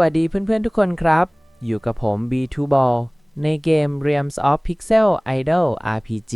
วัสดีเพื่อนๆทุกคนครับ อยู่กับผม B2 Ball ในเกม Realms of Pixel Idol RPG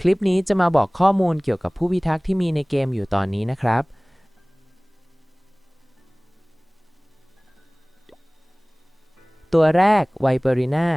คลิปนี้จะมาบอกข้อมูลเกี่ยวกับผู้พิทักษ์ที่มีในเกมอยู่ตอนนี้นะครับ ตัวแรกไวเปอริน่า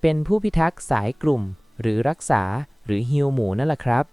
เป็นผู้พิทักษ์สายกลุ่ม หรือรักษาหรือฮิลหมูนั่นแหละครับ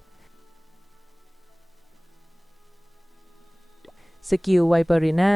สกิลไวเปอริน่า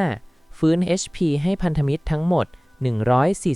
ฟื้น HP ให้พันธมิตรทั้งหมด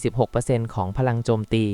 146%ของพลังโจมตี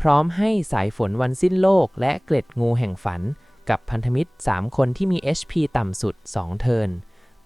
พร้อมให้สายฝนวันสิ้นโลกและเกล็ดงูแห่งฝัน กับพันธมิตร 3 คนที่มี HP ต่ำสุด 2 เทิร์น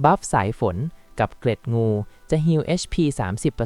บัฟสายฝนกับเกล็ดงูจะฮิล HP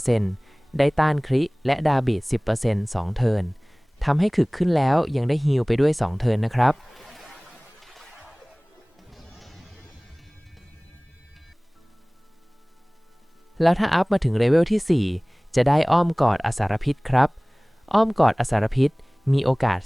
30%ได้ต้านคริและดาเบจ10% 2 เทิร์นทำให้ขึกขึ้นแล้วยังได้ฮิลไปด้วย 2 เทิร์นนะครับ แล้วถ้าอัพมาถึงเลเวลที่ 4 จะได้อ้อมกอดอสารพิษครับ อ้อมกอดอสารพิษมีโอกาส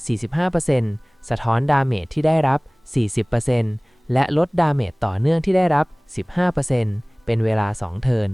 45%สะท้อนดาเมจที่ได้รับ 40%และลดดาเมจต่อเนื่องที่ได้รับ 15%เป็นเวลา 2 เทิร์น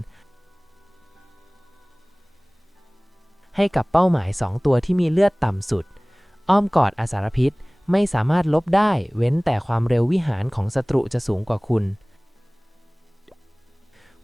ให้กับเป้าหมาย 2 ตัวที่มีเลือดต่ำสุด อ้อมกอดอสารพิษไม่สามารถลบได้เว้นแต่ความเร็ววิหารของศัตรูจะสูงกว่าคุณ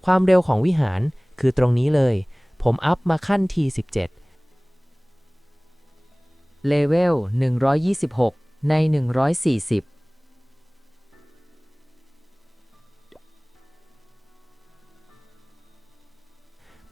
ความเร็วของวิหารคือตรงนี้เลย ผมอัพมาขั้น T17 เลเวล 126 ใน 140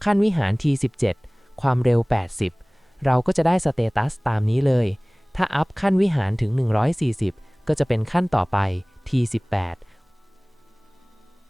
ขั้นวิหาร T17 ความเร็ว 80 เราก็จะได้สเตตัสตามนี้เลย ถ้าอัพขั้นวิหารถึง 140 ก็จะเป็นขั้นต่อไป T18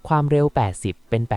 ความเร็ว 80 เป็น 85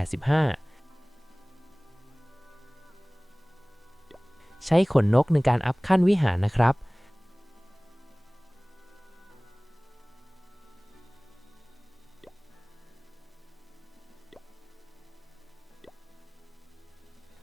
ใช้ขนนกในการอัพขั้นวิหารนะครับ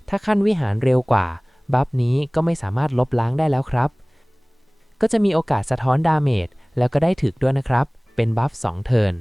ถ้าขั้นวิหารเร็วกว่า บัฟนี้ก็ไม่สามารถลบล้างได้แล้วครับ ก็จะมีโอกาสสะท้อนดาเมจแล้วก็ได้ถึกด้วยนะครับ เป็นบัฟ2เทิร์น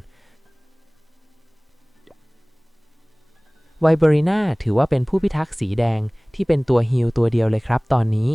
ไวเบอริน่าถือว่าเป็นผู้พิทักษ์สีแดงที่เป็นตัวฮีลตัวเดียวเลยครับตอนนี้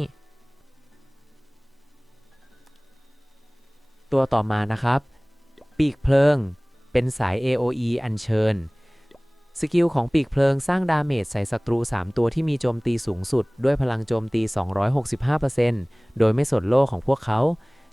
ตัวต่อมานะครับ ปีกเพลิง เป็นสาย AOE อัญเชิญ สกิลของปีกเพลิงสร้างดาเมจใส่ศัตรู 3 ตัวที่มีโจมตีสูงสุด ด้วยพลังโจมตี 265%โดยไม่สนโล่ของพวกเขา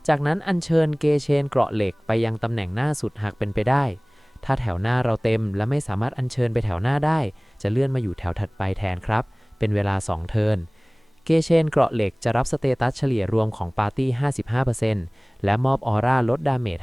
จากนั้นอัญเชิญเกเชนเกราะเหล็กไปยังตำแหน่งหน้าสุดหากเป็นไปได้ ถ้าแถวหน้าเราเต็มและไม่สามารถอัญเชิญไปแถวหน้าได้ จะเลื่อนมาอยู่แถวถัดไปแทนครับ เป็นเวลา 2 เทิร์น เกเชนเกราะเหล็กจะรับสเตตัสเฉลี่ยรวมของปาร์ตี้ 55%และมอบออร่าลดดาเมจ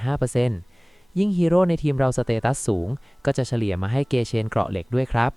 5%ยิ่งฮีโร่ในทีมเราสเตตัสสูง ก็จะเฉลี่ยมาให้เกเชนเกราะเหล็กด้วยครับ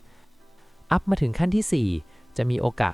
อัพมาถึงขั้นที่ 4จะมีโอกาส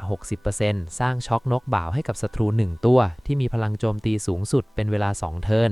60%สร้างช็อกนกบ่าวให้กับศัตรู 1 ตัว ที่มีพลังโจมตีสูงสุดเป็นเวลา 2 เทิร์น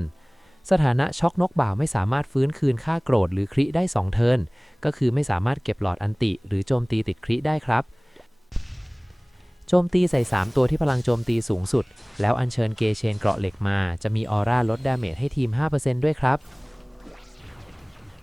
สถานะช็อกนกบ่าวไม่สามารถฟื้นคืนค่าโกรธหรือคริได้ 2 เทิร์นก็คือไม่สามารถเก็บหลอดอันติ หรือโจมตีติดคริได้ครับ โจมตีใส่ 3 ตัวที่พลังโจมตีสูงสุด แล้วอัญเชิญเกเชนเกราะเหล็กมา จะมีออร่าลดดาเมจให้ทีม 5%ด้วยครับ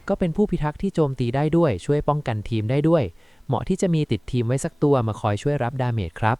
ก็เป็นผู้พิทักษ์ที่โจมตีได้ด้วยช่วยป้องกันทีมได้ด้วย เหมาะที่จะมีติดทีมไว้สักตัวมาคอยช่วยรับดาเมจครับ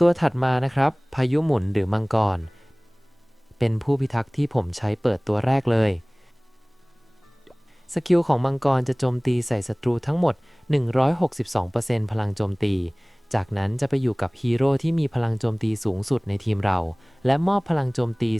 ตัวถัดมานะครับ พายุหมุนหรือมังกร เป็นผู้พิทักษ์ที่ผมใช้เปิดตัวแรกเลย สกิลของมังกรจะโจมตีใส่ศัตรูทั้งหมด 162%พลังโจมตี จากนั้นจะไปอยู่กับฮีโร่ที่มีพลังโจมตีสูงสุดในทีมเรา และมอบพลังโจมตี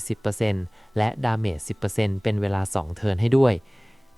10%และดาเมจ 10%เป็นเวลา 2 เทิร์นให้ด้วย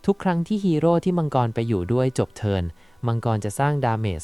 ทุกครั้งที่ฮีโร่ที่มังกรไปอยู่ด้วยจบเทิร์นมังกรจะสร้างดาเมจ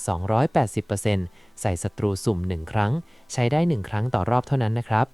280%ใส่ศัตรูสุ่ม 1 ครั้ง ใช้ได้ 1 ครั้งต่อรอบเท่านั้นนะครับ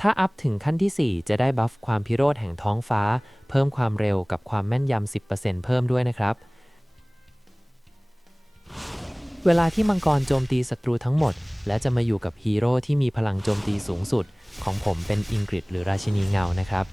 ถ้าอัพถึงขั้นที่ 4 จะได้บัฟความพิโรธแห่งท้องฟ้า เพิ่มความเร็วกับความแม่นยำ 10%เพิ่มด้วยนะครับ เวลาที่มังกรโจมตีศัตรูทั้งหมด และจะมาอยู่กับฮีโร่ที่มีพลังโจมตีสูงสุด ของผมเป็นอิงกฤษหรือราชินีเงานะครับ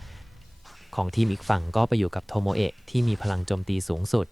ของทีมอีกฝั่งก็ไปอยู่กับโทโมเอะที่มีพลังโจมตีสูงสุด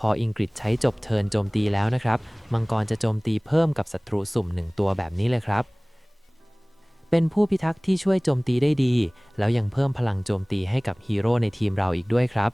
พออิงกฤษใช้จบเทินโจมตีแล้วนะครับ มังกรจะโจมตีเพิ่มกับศัตรูสุ่มหนึ่งตัวแบบนี้เลยครับ เป็นผู้พิทักษ์ที่ช่วยโจมตีได้ดี แล้วยังเพิ่มพลังโจมตีให้กับฮีโร่ในทีมเราอีกด้วยครับ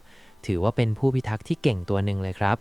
ถือว่าเป็นผู้พิทักษ์ที่เก่งตัวหนึ่งเลยครับ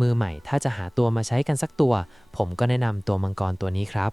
มือใหม่ถ้าจะหาตัวมาใช้กันสักตัว ผมก็แนะนำตัวมังกรตัวนี้ครับ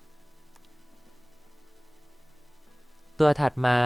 ตัวถัดมา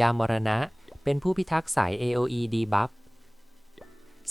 ยามรณะ เป็นผู้พิทักษ์สาย AOE debuff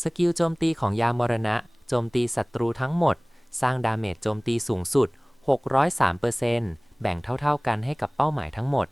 สกิลโจมตีของยามรณะ โจมตีศัตรูทั้งหมด สร้างดาเมจโจมตีสูงสุด 603% แบ่งเท่าๆกันให้กับเป้าหมายทั้งหมด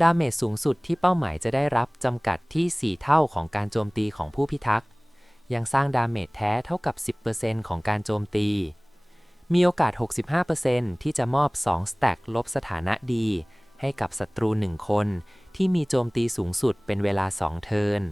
ดาเมจสูงสุดที่เป้าหมายจะได้รับจำกัดที่ 4 เท่าของการโจมตีของผู้พิทักษ์ ยังสร้างดาเมจแท้เท่ากับ 10%ของการโจมตี มีโอกาส 65%ที่จะมอบ 2 สแต็กลบสถานะดี ให้กับศัตรู 1 คนที่มีโจมตีสูงสุดเป็นเวลา 2 เทิร์น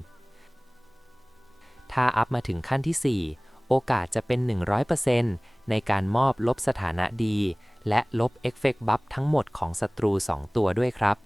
ถ้าอัพมาถึงขั้นที่ 4 โอกาสจะเป็น 100%ในการมอบลบสถานะดี และลบเอฟเฟกต์บัฟทั้งหมดของศัตรู 2 ตัวด้วยครับ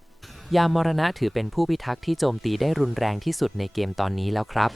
ยามมรณะถือเป็นผู้พิทักษ์ที่โจมตีได้รุนแรงที่สุดในเกมตอนนี้แล้วครับ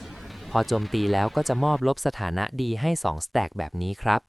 พอโจมตีแล้วก็จะมอบลบสถานะดีให้ 2 สแต็กแบบนี้ครับ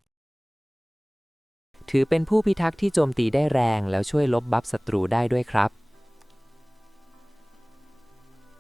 ถือเป็นผู้พิทักษ์ที่โจมตีได้แรงแล้วช่วยลบบัฟศัตรูได้ด้วยครับ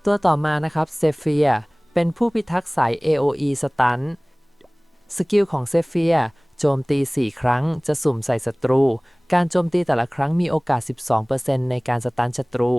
ตัวต่อมานะครับเซเฟียเป็นผู้พิทักษ์สาย AOE สตันสกิลของเซเฟีย โจมตี 4 ครั้ง จะสุ่มใส่ศัตรู การโจมตีแต่ละครั้งมีโอกาส 12%ในการสตันศัตรู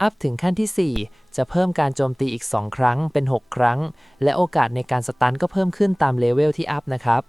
อัพถึงขั้นที่ 4 จะเพิ่มการโจมตีอีก 2 ครั้ง เป็น 6 ครั้ง และโอกาสในการสตันก็เพิ่มขึ้นตามเลเวลที่อัพนะครับ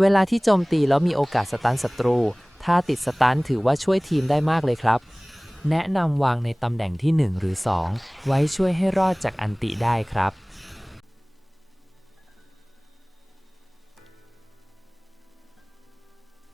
เวลาที่โจมตีแล้วมีโอกาสสตันศัตรู ถ้าติดสตันถือว่าช่วยทีมได้มากเลยครับ แนะนำวางในตำแหน่งที่ 1 หรือ 2 ไว้ช่วยให้รอดจากอันติได้ครับ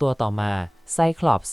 ตัวต่อมา Cyclops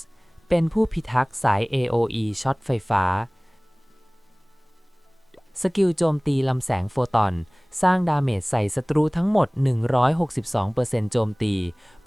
เป็นผู้พิทักษ์สาย AOE ช็อตไฟฟ้า สกิลโจมตีลำแสงโฟตอน สร้างดาเมจใส่ศัตรูทั้งหมด 162%โจมตี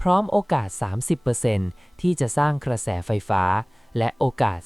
พร้อมโอกาส 30%ที่จะสร้างกระแสไฟฟ้า และโอกาส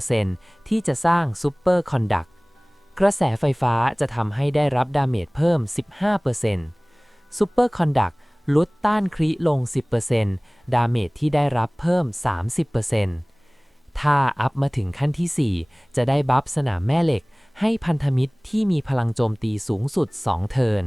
15%ที่จะสร้างซูเปอร์คอนดักกระแสไฟฟ้าจะทำให้ได้รับดาเมจเพิ่ม 15%ซูเปอร์คอนดัก ลดต้านคริลง 10%ดาเมจที่ได้รับเพิ่ม 30%ถ้าอัพมาถึงขั้นที่ 4 จะได้บัฟสนามแม่เหล็ก ให้พันธมิตรที่มีพลังโจมตีสูงสุด 2 เทิร์น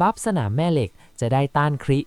บัฟสนามแม่เหล็กจะได้ต้านคริ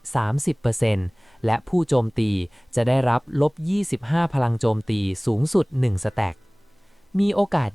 30%และผู้โจมตีจะได้รับลบ 25 พลังโจมตีสูงสุด 1 สแต็กมีโอกาส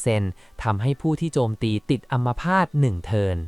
20%ทำให้ผู้ที่โจมตีติดอัมพาต1เทิร์น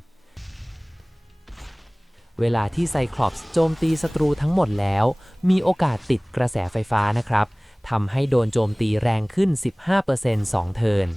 เวลาที่ไซคลอปส์โจมตีศัตรูทั้งหมดแล้ว มีโอกาสติดกระแสไฟฟ้านะครับทำให้โดนโจมตีแรงขึ้น 15% 2 เทิร์น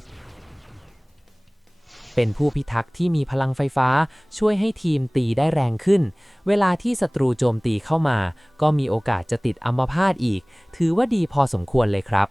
เป็นผู้พิทักษ์ที่มีพลังไฟฟ้าช่วยให้ทีมตีได้แรงขึ้น เวลาที่ศัตรูโจมตีเข้ามา ก็มีโอกาสจะติดอัมพาตอีก ถือว่าดีพอสมควรเลยครับ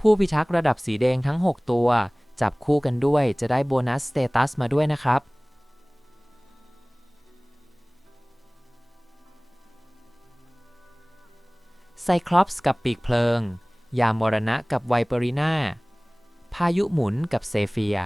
ผู้พิทักษ์ระดับสีแดงทั้ง 6 ตัว จับคู่กันด้วยจะได้โบนัสสเตตัสมาด้วยนะครับ ไซคลอปส์กับปีกเพลิง ยามมรณะกับไวเปอรีนาพายุหมุนกับเซเฟีย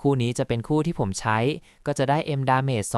คู่นี้จะเป็นคู่ที่ผมใช้ ก็จะได้ M Damage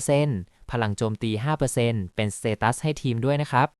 2.5%พลังโจมตี 5%เป็นสเตตัสให้ทีมด้วยนะครับ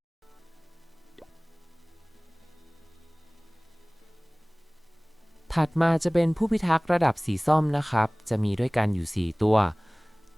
ถัดมาจะเป็นผู้พิทักษ์ระดับสีส้มนะครับ จะมีด้วยกันอยู่ 4 ตัว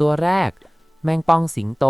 ตัวแรก แมงป่องสิงโต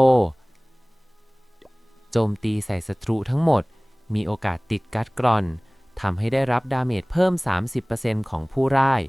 โจมตีใส่ศัตรูทั้งหมด มีโอกาสติดกัดกร่อนทำให้ได้รับดาเมจเพิ่ม 30%ของผู้ร่าย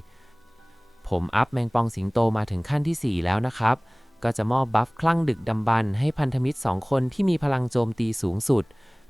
ผมอัพแมงป่องสิงโตมาถึงขั้นที่ 4 แล้วนะครับ ก็จะมอบบัฟคลั่งดึกดำบรรให้พันธมิตร 2 คนที่มีพลังโจมตีสูงสุด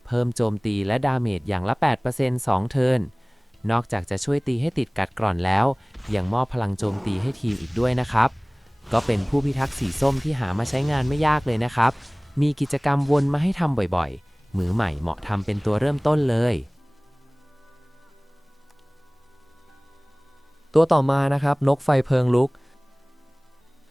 เพิ่มโจมตีและดาเมจอย่างละ 8% 2 เทิร์น นอกจากจะช่วยตีให้ติดกัดกร่อนแล้ว ยังมอบพลังโจมตีให้ทีมอีกด้วยนะครับ ก็เป็นผู้พิทักษ์สีส้มที่หามาใช้งานไม่ยากเลยนะครับ มีกิจกรรมวนมาให้ทำบ่อยๆ มือใหม่เหมาะทำเป็นตัวเริ่มต้นเลย ตัวต่อมานะครับ นกไฟเพลิงลุก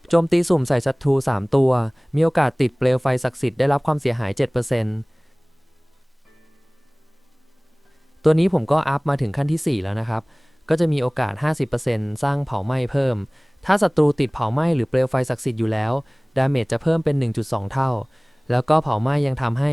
โจมตีสุ่มใส่ศัตรู3 ตัว มีโอกาสติดเปลวไฟศักดิ์สิทธิ์ได้รับความเสียหาย 7% ตัวนี้ผมก็อัพมาถึงขั้นที่ 4 แล้วนะครับ ก็จะมีโอกาส 50%สร้างเผาไหม้เพิ่ม ถ้าศัตรูติดเผาไหม้หรือเปลวไฟศักดิ์สิทธิ์อยู่แล้ว ดาเมจจะเพิ่มเป็น 1.2 เท่า แล้วก็เผาไหม้ยังทำให้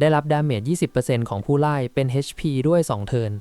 ได้รับดาเมจ 20%ของผู้ไล่เป็น HP ด้วย 2 เทิร์น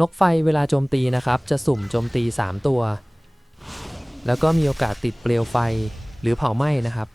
นกไฟเวลาโจมตีนะครับ จะสุ่มโจมตี 3 ตัว แล้วก็มีโอกาสติดเปลวไฟหรือเผาไหม้นะครับ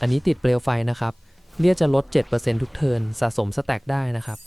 อันนี้ติดเปลวไฟนะครับเลียดจะลด 7%ทุกเทิร์นสะสมสแต็กได้นะครับ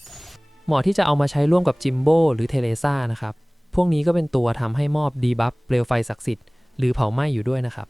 เหมาะที่จะเอามาใช้ร่วมกับจิมโบหรือเทเลซ่านะครับ พวกนี้ก็เป็นตัวทำให้มอบดีบัฟเปลวไฟศักดิ์สิทธิ์หรือเผาไหม้อยู่ด้วยนะครับ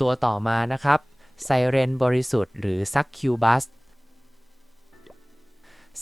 ตัวต่อมานะครับไซเรนบริสุทธิ์หรือซักคิวบัส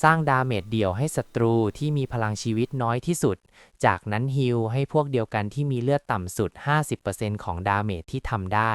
สร้างดาเมจเดี่ยวให้ศัตรูที่มีพลังชีวิตน้อยที่สุด จากนั้นฮิลให้พวกเดียวกันที่มีเลือดต่ำสุด 50%ของดาเมจที่ทำได้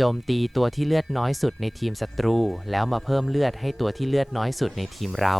โจมตีตัวที่เลือดน้อยสุดในทีมศัตรู แล้วมาเพิ่มเลือดให้ตัวที่เลือดน้อยสุดในทีมเรา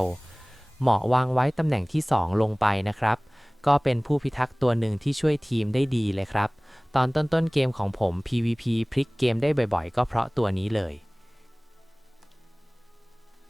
เหมาะวางไว้ตำแหน่งที่ 2 ลงไปนะครับ ก็เป็นผู้พิทักษ์ตัวหนึ่งที่ช่วยทีมได้ดีเลยครับ ตอนต้นๆเกมของผม PVP พลิกเกมได้บ่อยๆ ก็เพราะตัวนี้เลย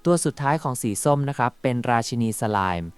ตัวสุดท้ายของสีส้มนะครับ เป็นราชินีสไลม์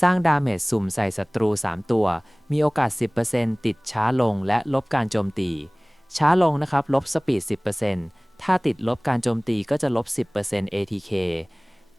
สร้างดาเมจสุ่มใส่ศัตรู 3 ตัว มีโอกาส 10%ติดช้าลงและลบการโจมตี ช้าลงนะครับ ลบสปีด 10%ถ้าติดลบการโจมตีก็จะลบ 10% ATK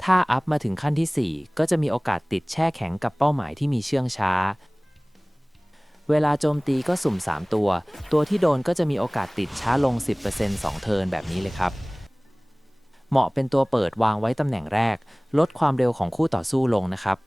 ถ้าอัพมาถึงขั้นที่ 4 ก็จะมีโอกาสติดแช่แข็งกับเป้าหมายที่มีเชื่องช้า เวลาโจมตีก็สุ่ม 3 ตัว ตัวที่โดนก็จะมีโอกาสติดช้าลง 10% 2 เทิร์นแบบนี้เลยครับ เหมาะเป็นตัวเปิดวางไว้ตำแหน่งแรก ลดความเร็วของคู่ต่อสู้ลงนะครับ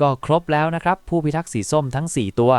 ก็ครบแล้วนะครับ ผู้พิทักษ์สีส้มทั้ง 4 ตัว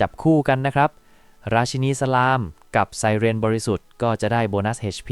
จับคู่กันนะครับ ราชินีสลามกับไซเรนบริสุทธิ์ก็จะได้โบนัส HP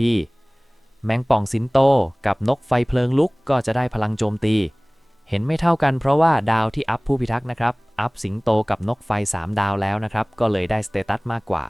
แมงป่องสินโตกับนกไฟเพลิงลุกก็จะได้พลังโจมตี เห็นไม่เท่ากันเพราะว่าดาวที่อัพผู้พิทักษ์นะครับ อัพสิงโตกับนกไฟ 3 ดาวแล้วนะครับ ก็เลยได้สเตตัสมากกว่า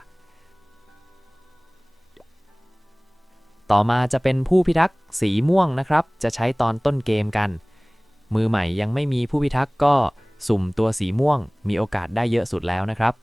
ต่อมาจะเป็นผู้พิทักษ์สีม่วงนะครับ จะใช้ตอนต้นเกมกัน มือใหม่ยังไม่มีผู้พิทักษ์ก็สุ่มตัวสีม่วงมีโอกาสได้เยอะสุดแล้วนะครับ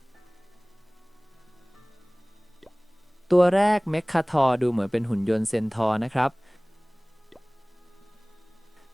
ตัวแรกเมคคาทอดูเหมือนเป็นหุ่นยนต์เซนทอร์นะครับ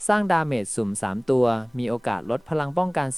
สร้างดาเมจสุ่ม 3 ตัว มีโอกาสลดพลังป้องกัน 10%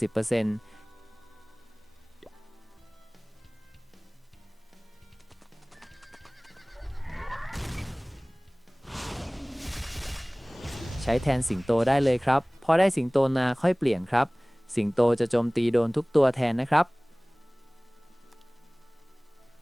ใช้แทนสิงโตได้เลยครับ พอได้สิงโตนาค่อยเปลี่ยนครับ สิงโตจะโจมตีโดนทุกตัวแทนนะครับ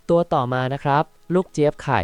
ตัวต่อมานะครับ ลูกเจี๊ยบไข่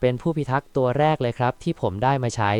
เป็นผู้พิทักษ์ตัวแรกเลยครับ ที่ผมได้มาใช้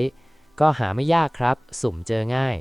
ก็หาไม่ยากครับ สุ่มเจอง่าย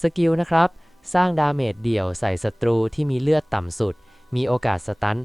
สกิลนะครับ สร้างดาเมจเดี่ยวใส่ศัตรูที่มีเลือดต่ำสุด มีโอกาสสตัน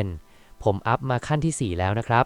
5%ผมอัพมาขั้นที่ 4 แล้วนะครับ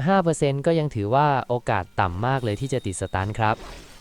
15%ก็ยังถือว่าโอกาสต่ำมากเลยที่จะติดสตันครับ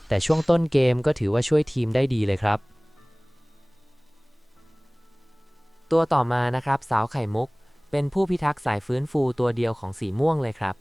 แต่ช่วงต้นเกมก็ถือว่าช่วยทีมได้ดีเลยครับ ตัวต่อมานะครับ สาวไข่มุก เป็นผู้พิทักษ์สายฟื้นฟูตัวเดียวของสีม่วงเลยครับ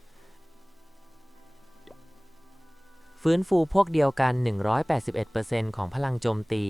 ฟื้นฟูพวกเดียวกัน 181%ของพลังโจมตี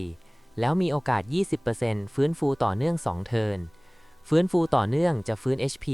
แล้วมีโอกาส 20%ฟื้นฟูต่อเนื่อง 2 เทิร์นฟื้นฟูต่อเนื่องจะฟื้น HP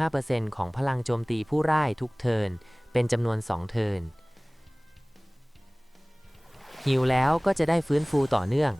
25%ของพลังโจมตีผู้ร่ายทุกเทิร์นเป็นจำนวน 2 เทิร์นฮิวแล้วก็จะได้ฟื้นฟูต่อเนื่อง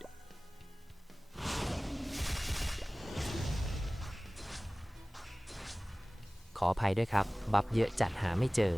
ออภัยด้วยครับ บัฟเยอะจัดหาไม่เจอ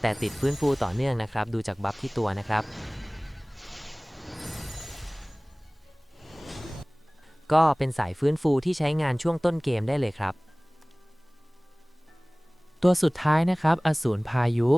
แต่ติดฟื้นฟูต่อเนื่องนะครับ ดูจากบัฟที่ตัวนะครับ ก็เป็นสายฟื้นฟูที่ใช้งานช่วงต้นเกมได้เลยครับ ตัวสุดท้ายนะครับอสูรพายุ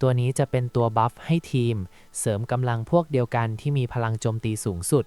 ตัวนี้จะเป็นตัวบัฟให้ทีม เสริมกำลังพวกเดียวกันที่มีพลังโจมตีสูงสุด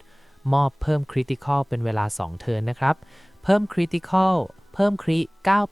มอบเพิ่มคริติคอลเป็นเวลา 2 เทิร์นนะครับ เพิ่มคริติคอล เพิ่มคริ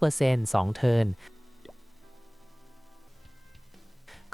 9% 2 เทิร์น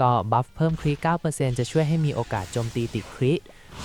ก็บัฟเพิ่มคริ9%จะช่วยให้มีโอกาสโจมตีติดคริ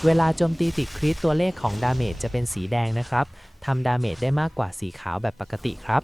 เวลาโจมตีติดคริตัวเลขของดาเมจจะเป็นสีแดงนะครับทำดาเมจได้มากกว่าสีขาวแบบปกติครับ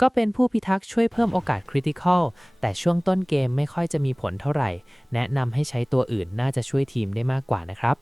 ก็เป็นผู้พิทักษ์ช่วยเพิ่มโอกาสคริติคอลแต่ช่วงต้นเกมไม่ค่อยจะมีผลเท่าไหร่ แนะนำให้ใช้ตัวอื่นน่าจะช่วยทีมได้มากกว่านะครับ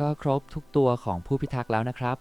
ก็ครบทุกตัวของผู้พิทักษ์แล้วนะครับ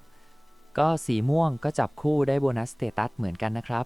ก็สีม่วงก็จับคู่ได้โบนัสสเตตัสเหมือนกันนะครับ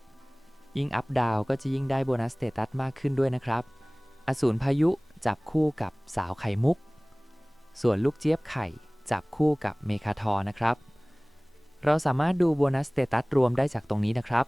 ยิ่งอัพดาวก็จะยิ่งได้โบนัสสเตตัสมากขึ้นด้วยนะครับ อสูรพายุจับคู่กับสาวไข่มุก ส่วนลูกเจี๊ยบไข่จับคู่กับเมคาทอนะครับ เราสามารถดูโบนัสสเตตัสรวมได้จากตรงนี้นะครับ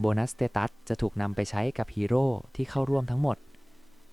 โบนัสสเตตัสจะถูกนำไปใช้กับฮีโร่ที่เข้าร่วมทั้งหมด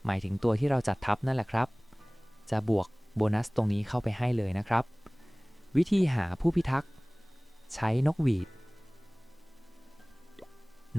หมายถึงตัวที่เราจัดทัพนั่นแหละครับ จะบวก โบนัสตรงนี้เข้าไปให้เลยนะครับ วิธีหาผู้พิทักษ์ ใช้นกหวีด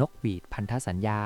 นกหวีดพันธสัญญา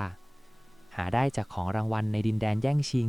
หาได้จากของรางวัลในดินแดนแย่งชิง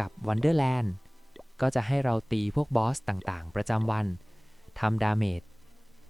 กับ Wonderland ก็จะให้เราตีพวกบอสต่างๆ ประจำวันทำดาเมจ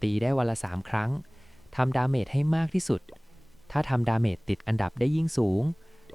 ตีได้วันละ 3 ครั้งทำดาเมจให้มากที่สุด ถ้าทำดาเมจติดอันดับได้ยิ่งสูง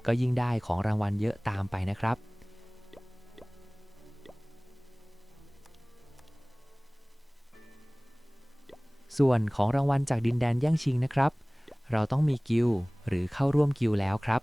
ก็ยิ่งได้ของรางวัลเยอะตามไปนะครับ ส่วนของรางวัลจากดินแดนแย่งชิงนะครับ เราต้องมีกิลหรือเข้าร่วมกิลแล้วครับ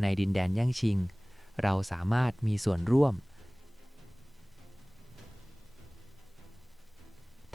ในดินแดนแย่งชิง เราสามารถมีส่วนร่วม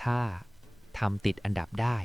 ถ้าทำติดอันดับได้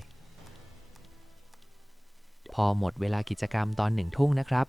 พอหมดเวลากิจกรรมตอนหนึ่งทุ่งนะครับ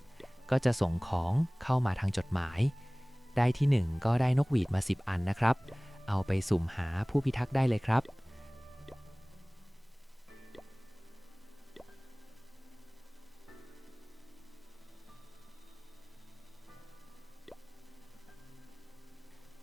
ก็จะส่งของเข้ามาทางจดหมาย ได้ที่ 1 ก็ได้นกหวีดมา 10 อันนะครับ เอาไปสุ่มหาผู้พิทักษ์ได้เลยครับ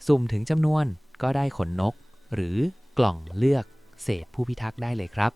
สุ่มถึงจำนวนก็ได้ขนนก หรือกล่องเลือกเศษผู้พิทักษ์ได้เลยครับ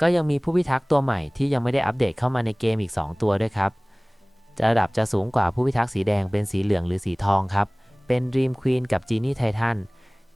ก็ยังมีผู้พิทักษ์ตัวใหม่ที่ยังไม่ได้อัปเดตเข้ามาในเกมอีก 2 ตัวด้วยครับระดับจะสูงกว่าผู้พิทักษ์สีแดงเป็นสีเหลืองหรือสีทองครับ เป็น Dream Queen กับ Genie Titan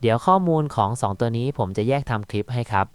เดี๋ยวข้อมูลของ 2 ตัวนี้ผมจะแยกทำคลิปให้ครับ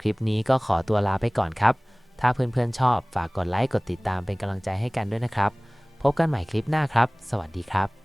คลิปนี้ก็ขอตัวลาไปก่อนครับ ถ้าเพื่อนๆชอบฝากกดไลค์กดติดตามเป็นกำลังใจให้กันด้วยนะครับ พบกันใหม่คลิปหน้าครับ สวัสดีครับ